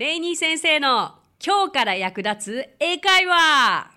レイニー先生の今日から役立つ英会話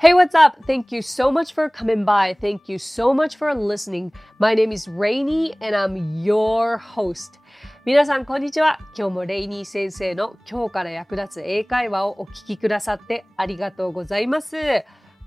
Hey, what's up? Thank you so much for coming by. Thank you so much for listening. My name is Rainy and I'm your host. 皆さん、こんにちは。今日もレイニー先生の今日から役立つ英会話をお聞きくださってありがとうございます。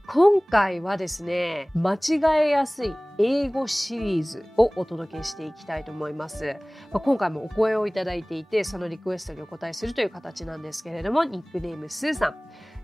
今回はですね、間違えやすい英語シリーズをお届けしていきたいと思います。まあ、今回もお声をいただいていて、そのリクエストにお答えするという形なんですけれども、ニックネームスーさん。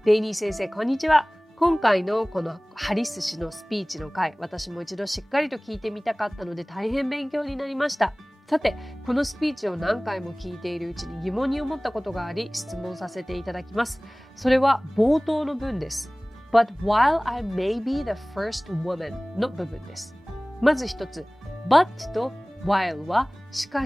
レイニー先生、こんにちは。今回のこのハリス氏のスピーチの回私も一度しっかりと聞いてみたかったので大変勉強になりましたさてこのスピーチを何回も聞いているうちに疑問に思ったことがあり質問させていただきますそれは冒頭の文です But while I may be the first woman の部分です。まず一つ。But と while はしか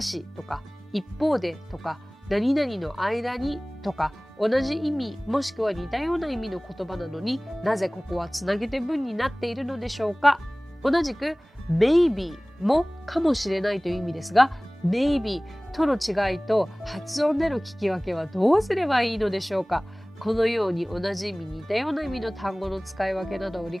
しとか一方でとか何々の間にとか同じ意味もしくは似たような意味の言葉なのになぜここはつなげて文になっているのでしょうか？同じく maybe もかもしれないという意味ですが maybe との違いと発音での聞き分けはどうすればいいのでしょうか？このように同じ意味似たような意味の単語の使い分けなどを理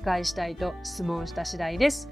解したいと質問した次第です。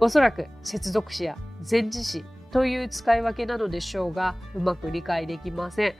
おそらく接続詞や前置詞という使い分けなのでしょうがうまく理解できません。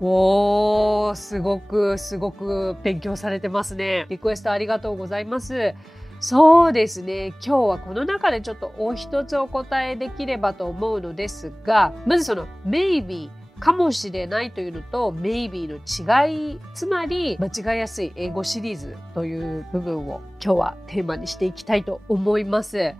おー、すごくすごく勉強されてますね。リクエストありがとうございます。そうですね。今日はこの中でちょっとお一つお答えできればと思うのですが、まずその maybe かもしれないというのと maybe の違い、つまり間違いやすい英語シリーズという部分を今日はテーマにしていきたいと思います。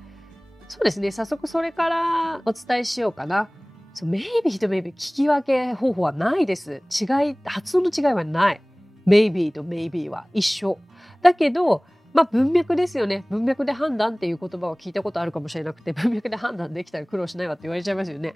そうですね。早速それからお伝えしようかな。そう maybe と maybe 聞き分け方法はないです。違い、発音の違いはない。maybe と maybe は一緒。だけど、まあ文脈ですよね。文脈で判断っていう言葉を聞いたことあるかもしれなくて、文脈で判断できたら苦労しないわって言われちゃいますよね。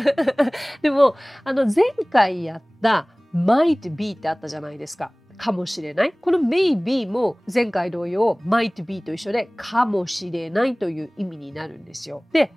でも、あの前回やった might be ってあったじゃないですか。かもしれない。この maybe も前回同様 might be と一緒でかもしれないという意味になるんですよ。で、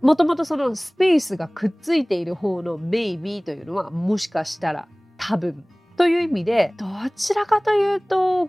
もともとそのスペースがくっついている方の maybe というのはもしかしたら多分という意味でどちらかというと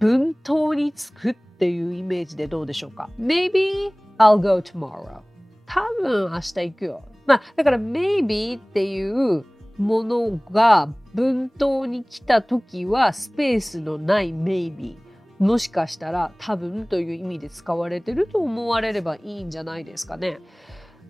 文頭につくっていうイメージでどうでしょうか ?Maybe I'll go tomorrow 多分明日行くよ。まあだから maybe っていうものが文頭に来た時はスペースのない maybe もしかしたら多分という意味で使われてると思われればいいんじゃないですかね。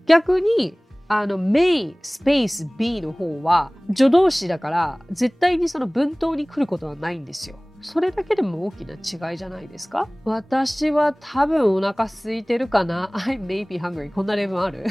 逆にあの may スペース be の方は助動詞だから絶対にその文頭に来ることはないんですよ。それだけでも大きな違いじゃないですか？私は多分お腹空いてるかな ?I may be hungry こんな例文ある？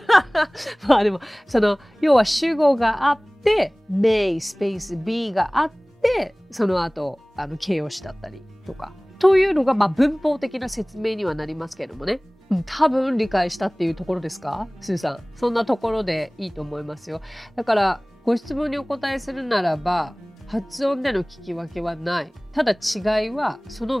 まあでもその要は主語があって may スペース be があってその後あの形容詞だったりとかというのがまあ文法的な説明にはなりますけれどもね多分理解したっていうところですか？スーさん。そんなところでいいと思いますよ。だから、ご質問にお答えするならば、発音での聞き分けはない。ただ違いは、その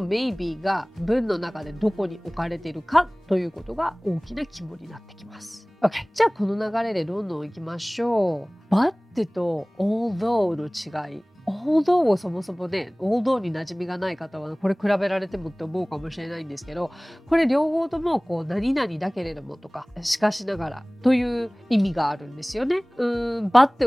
maybe が文の中でどこに置かれているかということが大きな肝になってきます。OK。じゃあこの流れでどんどん行きましょう。but と although の違い。Although をそもそもね although に馴染みがない方はこれ比べられてもって思うかもしれないんですけどこれ両方ともこう何々だけれどもとかしかしながらという意味があるんですよね。うん but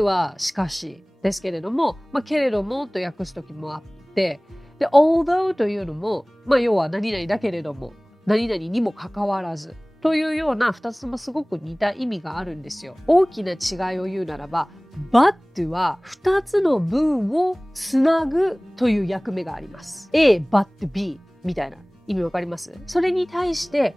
はしかしですけれども、まあ、けれどもと訳す時もあってで although というのも、まあ、要は何々だけれども何々にもかかわらずというような2つともすごく似た意味があるんですよ。大きな違いを言うならば but は2つの文をつなぐという役目があります。A, but B みたいな意味わかります？それに対して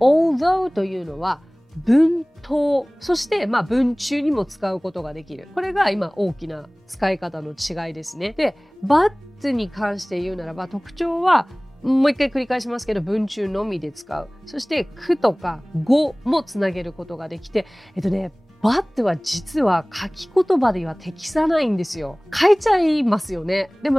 although というのは文頭、そしてまあ文中にも使うことができる。これが今大きな使い方の違いですね。で、but に関して言うならば特徴はもう一回繰り返しますけど文中のみで使う。そして句とか語もつなげることができて、えっとね、バットは実は書き言葉では適さないんですよ。書いちゃいますよね。でも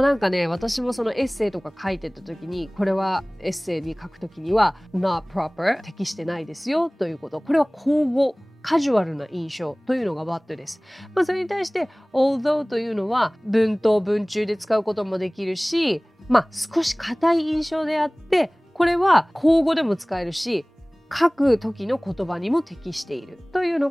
なんかね、私もそのエッセイとか書いてた時に、これはエッセイに書く時には not proper 適してないですよということ。これは口語カジュアルな印象というのが what です。まあ、それに対して although というのは文頭文中で使うこともできるし、まあ、少し硬い印象であってこれは口語でも使えるし書く時の言葉にも適しているというの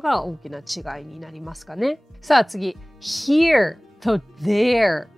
が大きな違いになりますかね。さあ次 here と there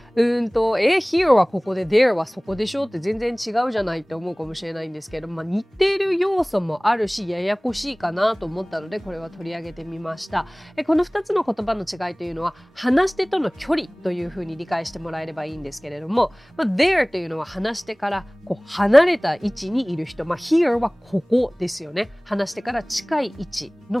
うんと、え、here はここで there はそこでしょって全然違うじゃないって思うかもしれないんですけど、まあ、似ている要素もあるし、ややこしいかなと思ったので、これは取り上げてみました。この2つの言葉の違いというのは、話し手との距離というふうに理解してもらえればいいんですけれども、まあ、there というのは話し手からこう離れた位置にいる人、まあ、here はここですよね。話し手から近い位置の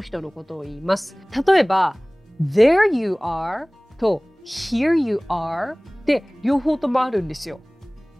人のことを言います。例えば、there you are と here you are で両方ともあるんですよ。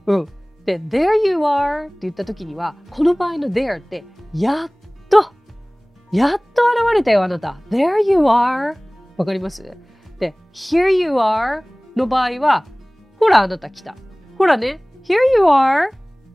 うん。で、there you are って言った時には、この場合の there ってやっと、やっと現れたよ、あなた。there you are わかります？で、here you are の場合は、ほら、あなた来た。ほらね、here you are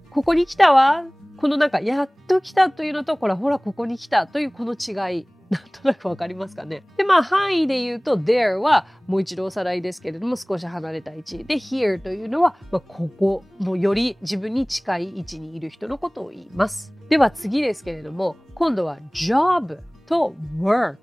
ここに来たわ。このなんか、やっと来たというのと、ほら、ほら、ここに来たというこの違い。なんとなくわかりますかね。で、まあ範囲で言うと there はもう一度おさらいですけれども少し離れた位置。で、here というのは、まあ、ここ、もより自分に近い位置にいる人のことを言います。では次ですけれども、今度は job と work。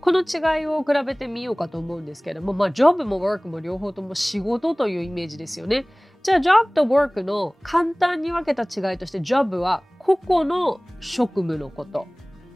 この違いを比べてみようかと思うんですけれども、まあ、job も work も両方とも仕事というイメージですよね。じゃあ、job と work の簡単に分けた違いとして、job は個々の職務のこと。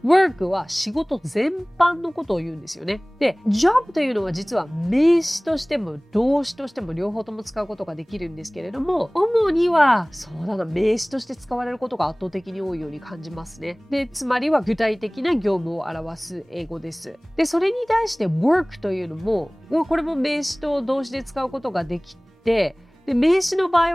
Work は仕事全般のことを言うんですよね。で、job というのは実は名詞としても動詞としても両方とも使うことができるんですけれども、主にはそうだな、名詞として使われることが圧倒的に多いように感じますね。で、つまりは具体的な業務を表す英語です。で、それに対して work というのも、これも名詞と動詞で使うことができて、で名詞の場合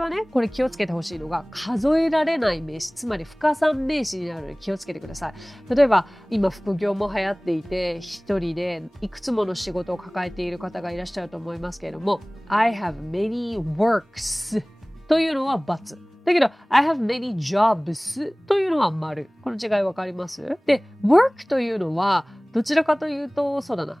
はねこれ気をつけてほしいのが数えられない名詞つまり不可算名詞になるので気をつけてください例えば今副業も流行っていて一人でいくつもの仕事を抱えている方がいらっしゃると思いますけれども I have many works というのは×だけど、I have many jobs というのは丸。この違い分かります？で、work というのは、どちらかというと、そうだな、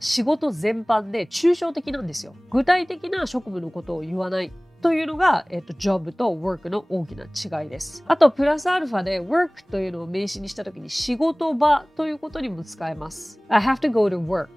仕事全般で抽象的なんですよ。具体的な職務のことを言わないというのが、えっと、job と work の大きな違いです。あと、プラスアルファで work というのを名詞にしたときに仕事場ということにも使えます。I have to go to work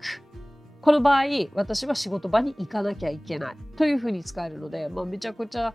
この場合、私は仕事場に行かなきゃいけないというふうに使えるので、まあ、めちゃくちゃ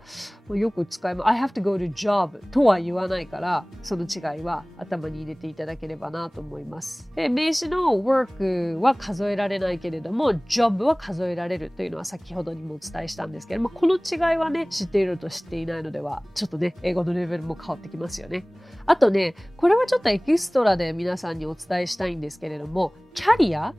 よく使います。I have to go to job とは言わないから、その違いは頭に入れていただければなと思います。で名詞の work は数えられないけれども、job は数えられるというのは先ほどにもお伝えしたんですけれども、この違いはね、知っていると知っていないのでは、ちょっとね、英語のレベルも変わってきますよね。あとね、これはちょっとエキストラで皆さんにお伝えしたいんですけれども、キャリア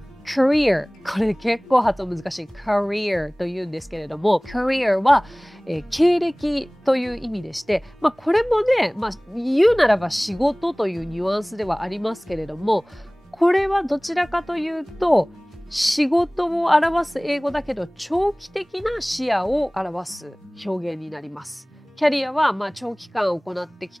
career これ結構発音難しい career というんですけれども career は、えー、経歴という意味でして、まあ、これもね、まあ、言うならば仕事というニュアンスではありますけれどもこれはどちらかというと仕事を表す英語だけど長期的な視野を表す表現になります。キャリアはま長期間行ってき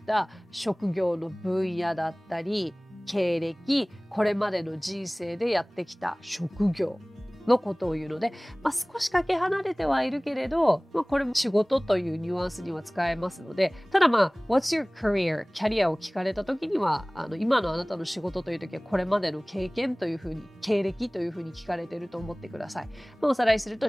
た職業の分野だったり経歴これまでの人生でやってきた職業のことを言うので、まあ、少しかけ離れてはいるけれど、まあ、これも仕事というニュアンスには使えますのでただまあ What's your career? キャリアを聞かれた時にはあの今のあなたの仕事という時はこれまでの経験というふうに経歴というふうに聞かれていると思ってください、まあ、おさらいすると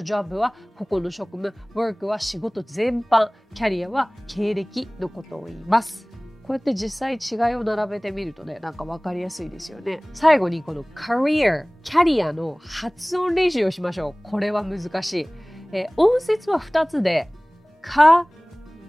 Job はここの職務 Work は仕事全般キャリアは経歴のことを言いますこうやって実際違いを並べてみるとね、なんか分かりやすいですよね。最後にこの career、キャリアの発音練習をしましょう。これは難しい。えー、音節は2つで、か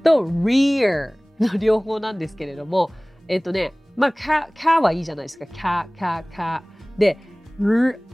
と rear の両方なんですけれども、えっ、ー、とね、まあ、か、かはいいじゃないですか。か、か、か。で、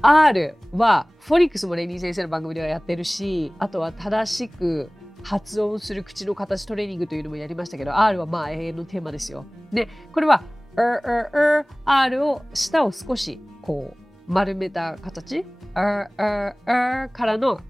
R は、フォニックスもレニー先生の番組ではやってるし、あとは正しく発音する口の形トレーニングというのもやりましたけど、R はまあ永遠のテーマですよ。で、これは、R, R, R, R を、舌を少しこう丸めた形、R, R, R からの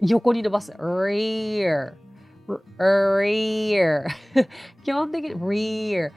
横に伸ばす、rear, rear 基本的に rear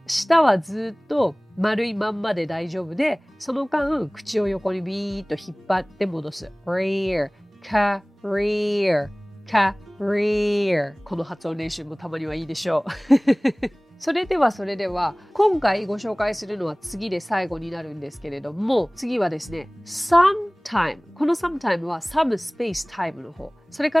舌はずっと丸いまんまで大丈夫で、その間、口を横にビーッと引っ張って戻す。career, career, career. この発音練習もたまにはいいでしょう。それではそれでは今回ご紹介するのは次で最後になるんですけれども次はですね sometime この sometime は some space time の方。それか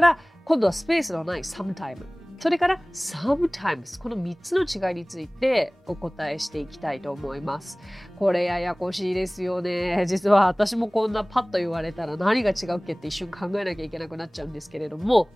ら今度はスペースのない sometime それから sometimes この3つの違いについてお答えしていきたいと思います。これややこしいですよね。実は私もこんなパッと言われたら何が違うっけって一瞬考えなきゃいけなくなっちゃうんですけれども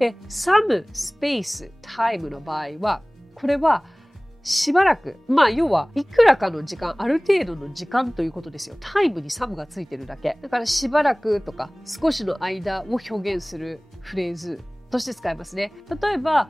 え some space time の場合はこれはしばらくまあ要はいくらかの時間ある程度の時間ということですよタイムにサムがついてるだけだからしばらくとか少しの間を表現するフレーズとして使いますね。例えば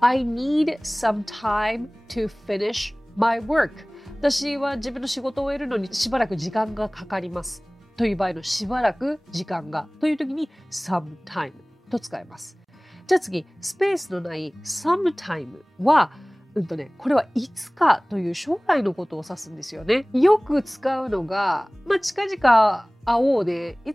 I need some time to finish my work. 私は自分の仕事を終えるのにしばらく時間がかかります。という場合のしばらく時間が。という時に sometime と使います。じゃあ次、スペースのない sometime は、うんとね、これはいつかという将来のことを指すんですよね。よく使うのが、まあ、近々会おうね、い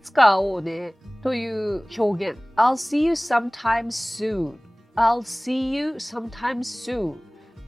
つか会おうねという表現。I'll see you sometime soon. I'll see you sometime soon.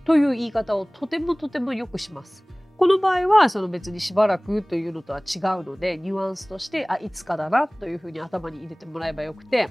という言い方をとてもとてもよくします。この場合はその別にしばらくというのとは違うのでニュアンスとしてあいつかだなというふうに頭に入れてもらえばよくて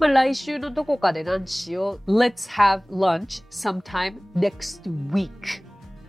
まあ、来週のどこかでランチしよう。Let's have lunch sometime next week.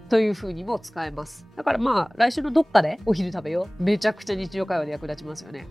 というふうにも使えます。だからまあ、来週のどっかでお昼食べよう。めちゃくちゃ日常会話で役立ちますよね。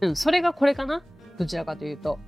うん、それがこれかな？どちらかというと。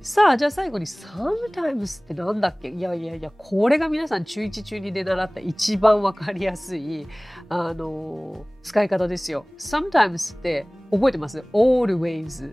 さあ、じゃあ最後に sometimes ってなんだっけ？いやいやいや、これが皆さん中1中2で習った一番わかりやすい、あのー、使い方ですよ。sometimes って覚えてます ?always,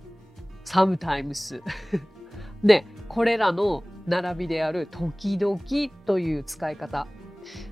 sometimes で、これらの並びである時々という使い方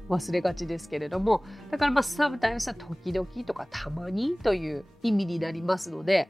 忘れがちですけれどもだからまあサブタイムスは時々とかたまにという意味になりますので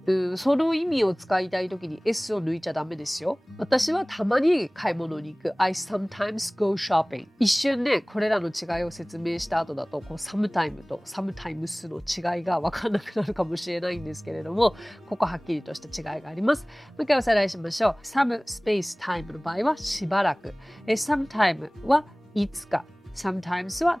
うん、その意味を使いたい時に S を抜いちゃダメですよ。私はたまに買い物に行く。I sometimes go shopping. 一瞬ね、これらの違いを説明した後だと、こう、sometime と sometimes の違いが分かんなくなるかもしれないんですけれども、ここはっきりとした違いがあります。もう一回おさらいしましょう。some space time の場合はしばらく。sometime はいつか。sometimes は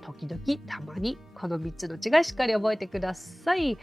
時々、たまに。この3つの違いしっかり覚えてください。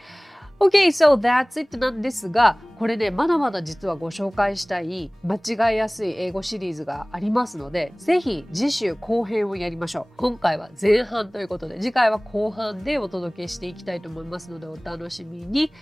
Okay, so that's it なんですが、これね、まだまだ実はご紹介したい間違いやすい英語シリーズがありますので、ぜひ次週後編をやりましょう。今回は前半ということで、次回は後半でお届けしていきたいと思いますので、お楽しみに。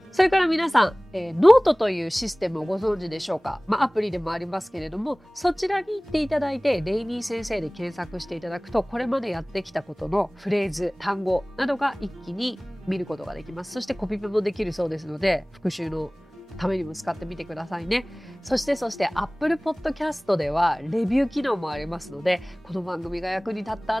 それから皆さん、えー、ノートというシステムをご存知でしょうか、まあ、アプリでもありますけれども、そちらに行っていただいて、レイニー先生で検索していただくと、これまでやってきたことのフレーズ、単語などが一気に見ることができます。そしてコピペもできるそうですので、復習のためにも使ってみてくださいね。そしてそして Apple Podcast ではレビュー機能もありますので、この番組が役に立った、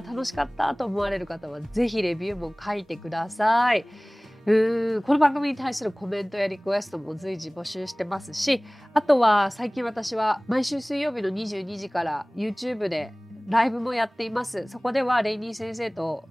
楽しかったと思われる方はぜひレビューも書いてください。うんこの番組に対するコメントやリクエストも随時募集してますしあとは最近私は毎週水曜日の22時から YouTube でライブもやっていますそこではレイニー先生と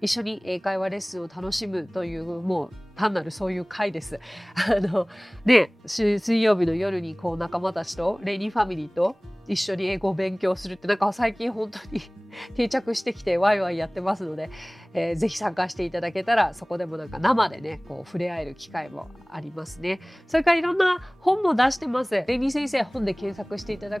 一緒に英会話レッスンを楽しむというもう単なるそういう回です。あのね水曜日の夜にこう仲間たちとレニーファミリーと一緒に英語を勉強するってなんか最近本当に 定着してきてワイワイやってますので、えー、ぜひ参加していただけたらそこでもなんか生でねこう触れ合える機会もありますね。それからいろんな本も出してます。レニー先生本で検索していただ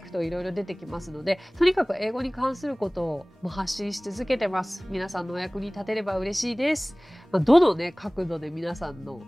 くといろいろ出てきますのでとにかく英語に関することを発信し続けてます。皆さんのお役に立てれば嬉しいです、まあ、どのね角度で皆さんの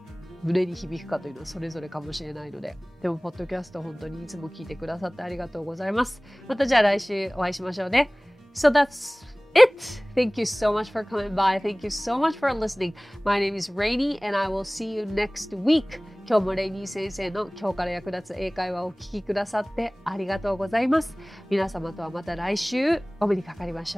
胸に響くかというのはそれぞれかもしれないのででもポッドキャスト本当にいつも聞いてくださってありがとうございますまたじゃあ来週お会いしましょうね So that's it. Thank you so much for coming by. Thank you so much for listening. My name is Rainy and I will see you next week. 今日もレイニー先生の今日から役立つ英会話をお聞きくださってありがとうございます。皆様とはまた来週お目にかかりまし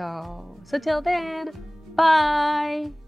ょう。So till then, bye!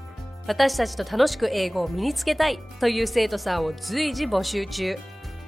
私たちと楽しく英語を身につけたいという生徒さんを随時募集中。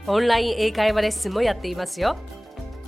オンライン英会話レッスンもやっていますよ。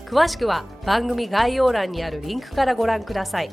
詳しくは番組概要欄にあるリンクからご覧ください。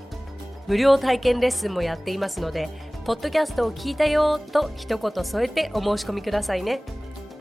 無料体験レッスンもやっていますのでポッドキャストを聞いたよと一言添えてお申し込みくださいね。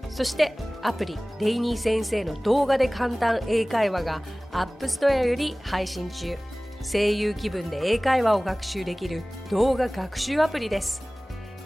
そしてアプリレイニー先生の動画で簡単英会話がApp Store より配信中。声優気分で英会話を学習できる動画学習アプリです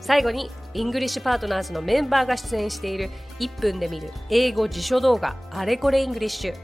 最後にイングリッシュパートナーズのメンバーが出演している1分で見る英語辞書動画あれこれイングリッシュ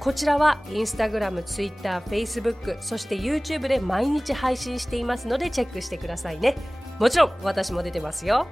こちらはインスタグラム、ツイッター、フェイスブック、そして YouTube で毎日配信していますのでチェックしてくださいね。もちろん私も出てますよ。